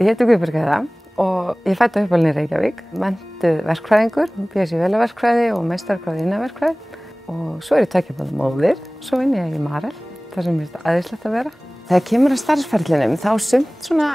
Ég heiti Guðbjörg Heiða og ég fætti uppalinn í Reykjavík, mentuð verkfræðingur, BSc velaverkfræði og meistargráði innanverkfræði og svo er ég tækjabæðum móðir, svo vinn ég í Marel, þar sem ég finnst aðeinslegt að vera. Þegar kemur að starfsferðlinum þá sumt svona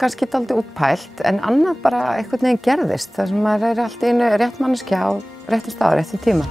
kannski daldi útpælt en annað bara einhvern veginn gerðist þar sem maður er alltaf einu rétt manneskja á réttum stað á réttum tíma.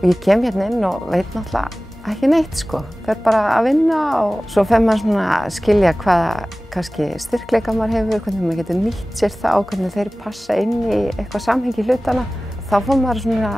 Og ég kem hérna inn og veit náttúrulega ekki neitt sko. Það er bara að vinna og svo fer maður svona að skilja hvaða styrkleika maður hefur, hvernig maður getur nýtt sér það og hvernig þeir passa inn í eitthvað samhengi hlutana. Þá fór maður svona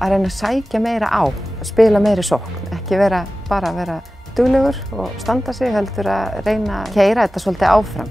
að reyna að sækja meira á, spila meiri sókn, ekki vera bara að vera duglegur og standa sig, heldur að reyna að keira þetta svolítið áfram.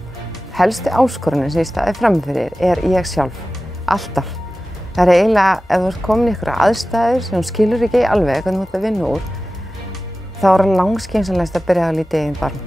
Helsti áskorunin sem ég staði framfyrir er ég sjálf, alltaf. Það er eiginlega, ef þú ert komin í ykkur aðstæður sem skilur ekki alveg hvernig þú ert að vinna úr, þá er það langskynsanlegast að byrja að líti eigin barn.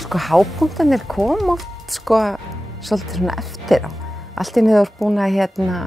Sko hápunktanir kom oft sko svolítið svona eftir á. Allt í niður búin að hérna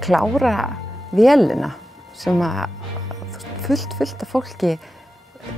klára vélina sem að fullt, fullt af fólki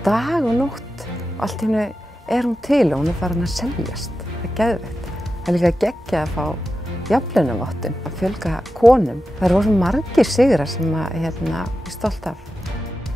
dag og nótt allt í niður er hún til og hún er farin að seljast. Það er geðveitt. Það er líka geggjað að fá jafnlunavottun, að fjölga konum. Það eru svo margir sigra sem að hérna, ég er stolt af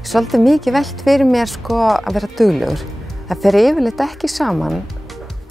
svolítið mikið velt fyrir mér sko að vera duglegur. Það fer yfirleitt ekki saman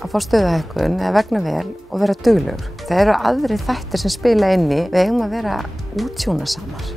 að fá stöðahækkun eða vegna vel og vera duglegur. Það eru aðri þættir sem spila inni, við eigum að vera útsjónasamar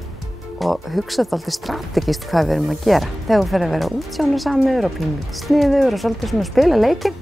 og hugsa þetta alltaf strategíst hvað við erum að gera. Þegar þú fer að vera útsjónasamur og pínlítið sniður og svolítið svona spila leikinn,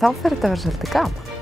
þá fer þetta að vera svolítið gaman.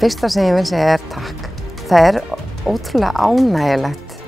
Fyrsta sem ég vil segja er takk. Það er ótrúlega ánægilegt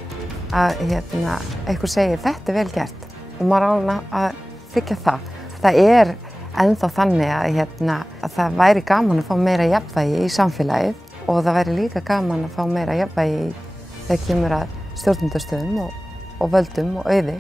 að hérna, einhver segir þetta er vel gert og maður á að þykja það. Það er ennþá þannig að, hérna, að það væri gaman að fá meira jafnvægi í samfélagið og það væri líka gaman að fá meira jafnvægi þegar kemur að stjórnundastöðum og, og völdum og auði.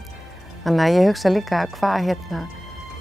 Þannig að ég hugsa líka hvað hérna,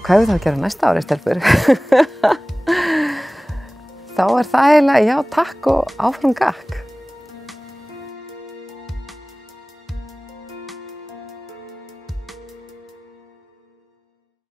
hvað við þá að gera næsta ári stelpur. þá er það eiginlega, já takk og áfram gakk.